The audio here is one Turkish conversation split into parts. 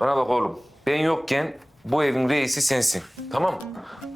Bana bak oğlum. Ben yokken bu evin reisi sensin. Tamam mı?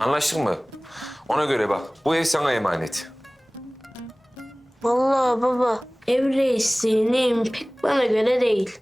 Anlaştık mı? Ona göre bak. Bu ev sana emanet. Vallahi baba ev reisliği neyim pek bana göre değil.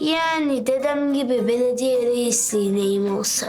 Yani dedem gibi belediye reisliği neyim olsa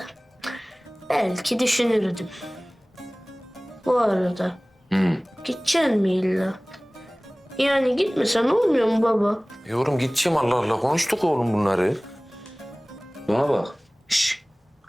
belki düşünürdüm. Bu arada gideceksin mi illa? Yani gitmesen olmuyor mu baba? Yorum gideceğim Allah Allah. Konuştuk oğlum bunları. Bana bak. Şş.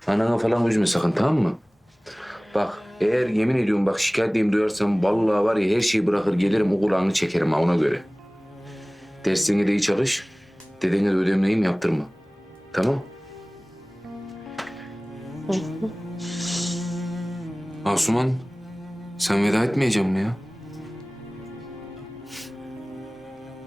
Anana falan üzme sakın tamam mı? Bak eğer yemin ediyorum bak şikayetliyim duyarsam vallahi var ya her şeyi bırakır gelirim o kulağını çekerim ha ona göre. Dersine de iyi çalış. Dedene de ödemleyim yaptırma. Tamam? Asuman sen veda etmeyecek mi ya?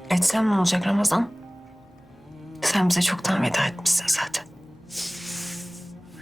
Etsem ne olacak Ramazan? Sen bize çoktan veda etmişsin zaten.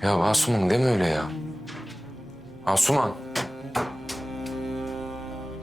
Ya Asuman deme öyle ya. Asuman.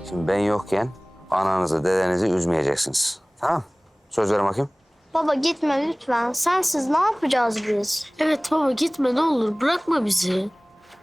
Şimdi ben yokken ananızı, dedenizi üzmeyeceksiniz. Tamam Söz verin bakayım. Baba gitme lütfen. Sensiz ne yapacağız biz? Evet baba gitme ne olur bırakma bizi.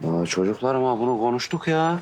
Ya çocuklarım ha bunu konuştuk ya.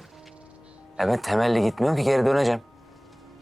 Evet temelli gitmiyorum ki geri döneceğim.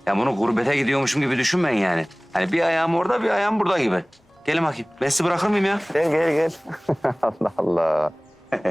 Ya bunu gurbete gidiyormuşum gibi düşünmeyin yani. Hani bir ayağım orada bir ayağım burada gibi. Gelin bakayım. Ben sizi bırakır mıyım ya? Gel gel gel. Allah Allah.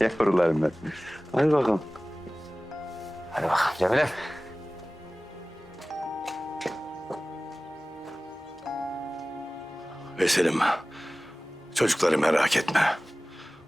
Yavrularım ben. Hadi bakalım. Hadi bakalım Cemile. Veselim, çocukları merak etme.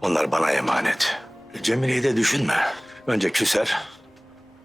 Onlar bana emanet. Cemile'yi de düşünme. Önce küser,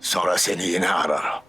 sonra seni yine arar.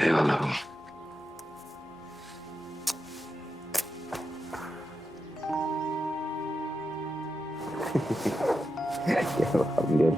Eyvallah baba. Gel bakalım gel.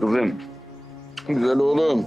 Kızım. Güzel oğlum.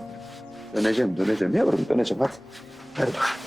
Döneceğim, döneceğim. Yavrum döneceğim hadi. Hadi bak.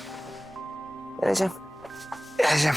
Geleceğim. Geleceğim.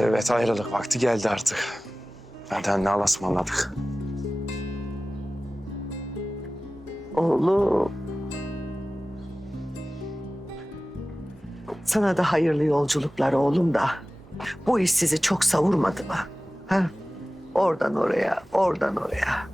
Evet ayrılık vakti geldi artık. Benden ne alasmanladık. Oğlum. Sana da hayırlı yolculuklar oğlum da. Bu iş sizi çok savurmadı mı? Ha? Oradan oraya, oradan oraya.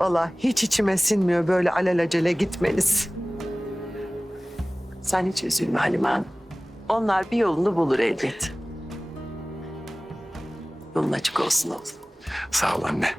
Vallahi hiç içime sinmiyor böyle alelacele gitmeniz. Sen hiç üzülme Halime Hanım. Onlar bir yolunu bulur elbet. Yolun açık olsun oğlum. Sağ ol anne.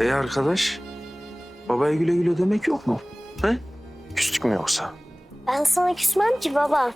E arkadaş, babaya güle güle demek yok mu? He? Küstük mü yoksa? Ben sana küsmem ki baba.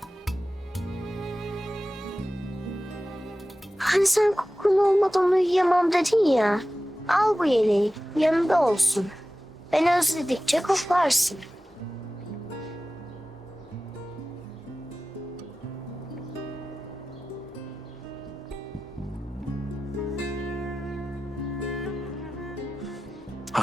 Hani sen kokun olmadan uyuyamam dedin ya. Al bu yeleği, yanında olsun. Beni özledikçe koklarsın.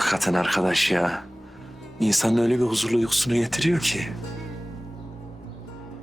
Hakikaten arkadaş ya. İnsanın öyle bir huzurlu uykusunu getiriyor ki.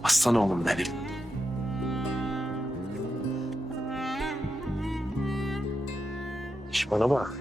Aslan oğlum benim. İş bana bak.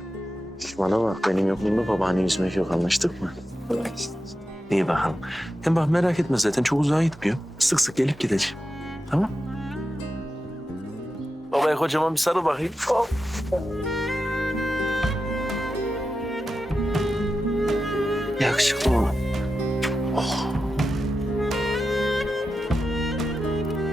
İş bana bak. Benim yokluğumda babaanne üzmek yok. Anlaştık mı? İyi bakalım. Hem bak merak etme zaten çok uzağa gitmiyor. Sık sık gelip gideceğim. Tamam? Babaya kocaman bir sarıl bakayım. Hop. Yakışıklı oğlum. Oh.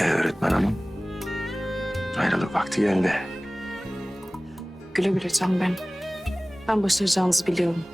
Ee, öğretmen hanım. Ayrılık vakti geldi. Güle güle Can ben. Ben başaracağınızı biliyorum.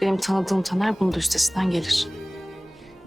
Benim tanıdığım Taner bunun da üstesinden gelir.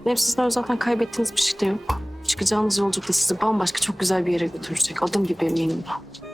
Benim sizden zaten kaybettiğiniz bir şey de yok. Çıkacağınız yolculukta sizi bambaşka çok güzel bir yere götürecek. Adım gibi eminim ben.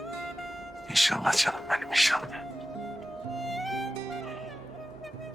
İnşallah canım benim inşallah.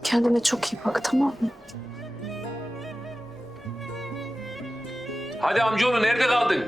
Kendine çok iyi bak tamam mı? Hadi amcaoğlu nerede kaldın?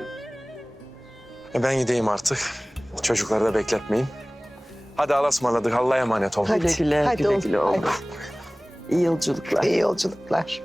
E ben gideyim artık. Çocukları da bekletmeyin. Hadi Allah'a ısmarladık. Allah'a emanet olun. Hadi. Güle güle, Hadi güle oğlum, güle oğlum. İyi yolculuklar. İyi yolculuklar.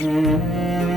Baba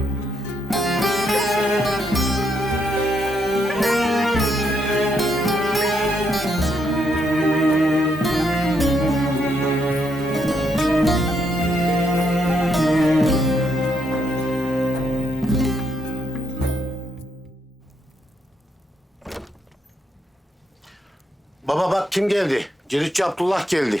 kim geldi? Ciritçi Abdullah geldi.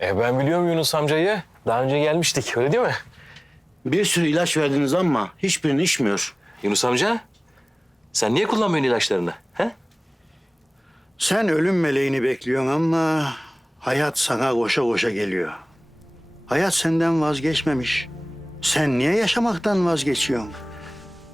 E ben biliyorum Yunus amcayı. Daha önce gelmiştik öyle değil mi? Bir sürü ilaç verdiniz ama hiçbirini içmiyor. Yunus amca sen niye kullanmıyorsun ilaçlarını? He? Sen ölüm meleğini bekliyorsun ama hayat sana koşa koşa geliyor. Hayat senden vazgeçmemiş. Sen niye yaşamaktan vazgeçiyorsun?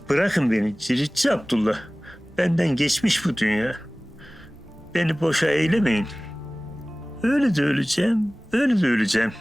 Bırakın beni Ciritçi Abdullah. Benden geçmiş bu dünya. Beni boşa eylemeyin. Öyle de öleceğim, öyle de öleceğim.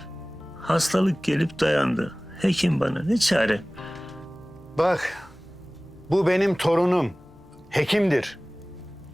Hastalık gelip dayandı. Hekim bana ne çare? Bak, bu benim torunum. Hekimdir.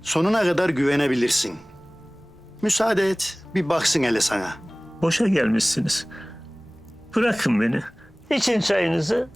Sonuna kadar güvenebilirsin. Müsaade et, bir baksın hele sana. Boşa gelmişsiniz. Bırakın beni. İçin çayınızı.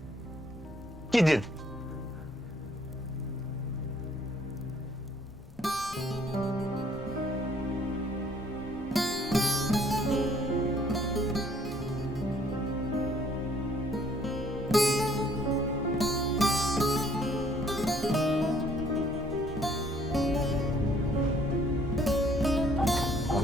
Gidin.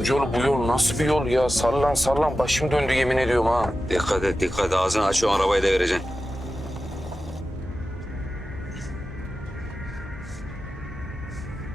Amcaoğlu bu yol nasıl bir yol ya? Sallan sallan başım döndü yemin ediyorum ha. Dikkat et dikkat. Ağzını açıyorsun arabayı da vereceksin.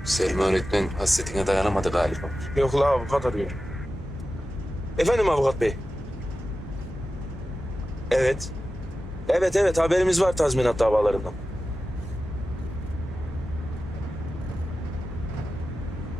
Selma öğretmen hasretine dayanamadı galiba. Yok la avukat arıyorum. Efendim avukat bey. Evet. Evet evet haberimiz var tazminat davalarından.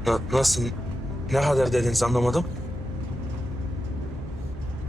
Na- nasıl? Ne kadar dediniz anlamadım.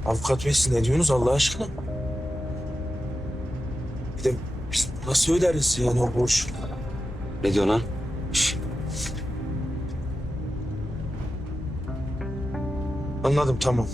Avukat bey siz ne diyorsunuz Allah aşkına? Bir de biz nasıl öderiz yani o borç? Ne diyorsun lan? Şş, Anladım tamam.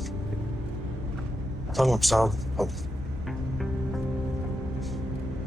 Tamam sağ olun. Tamam.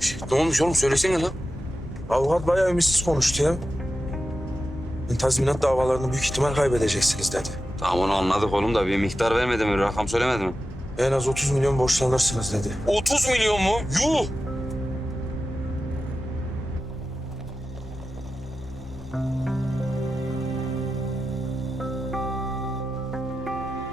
şş, ne olmuş oğlum söylesene lan. Avukat bayağı ümitsiz konuştu ya. Tazminat davalarını büyük ihtimal kaybedeceksiniz dedi. Tamam onu anladık oğlum da bir miktar vermedi mi? Rakam söylemedi mi? En az 30 milyon borçlanırsınız dedi. 30 milyon mu? Yuh!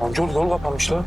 Amcaoğlu yol kapanmış lan.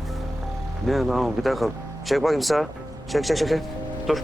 Ne lan o? Bir dakika. Çek bakayım sağa. Çek çek çek. çek. Dur.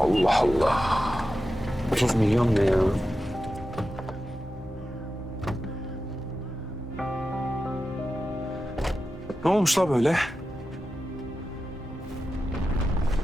Allah Allah. 30 milyon ne ya? Ne olmuş la böyle?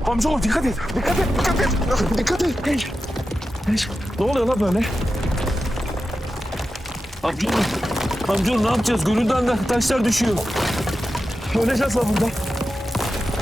Amcaoğlu dikkat et. Dikkat et. Dikkat et. Dikkat et. Hey. Hey. Ne oluyor la böyle? Amcaoğlu. Amcaoğlu ne yapacağız? Gönülden de taşlar düşüyor. Öleceğiz la burada.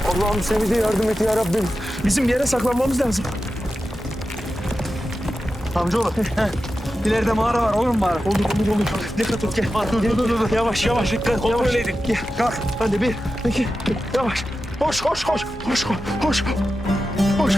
Allah'ım sen bize yardım et ya Rabbim. Bizim bir yere saklanmamız lazım. Amcaoğlu. İleride mağara var. Olur mu mağara? Olur, olur, olur. Dikkat et, gel. Dur, dur, dur, dur. Yavaş, yavaş. Dikkat, yavaş. Gel, kalk. Hadi bir, iki, yavaş. Koş, koş, koş. Koş, koş, koş. Koş.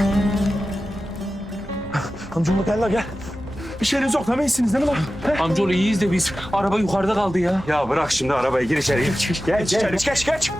Amcaoğlu gel la gel. Bir şeyiniz yok, mi? İyisiniz değil mi lan? Amcaoğlu iyiyiz de biz. Araba yukarıda kaldı ya. Ya bırak şimdi arabayı, gir içeri. Geç, geç, geç, geç, geç.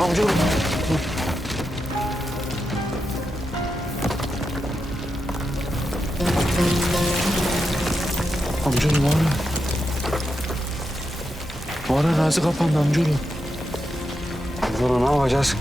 Amcaoğlu. Amcaoğlu mağara. Mağara razı kapandı amcaoğlu. Sonra ne yapacağız?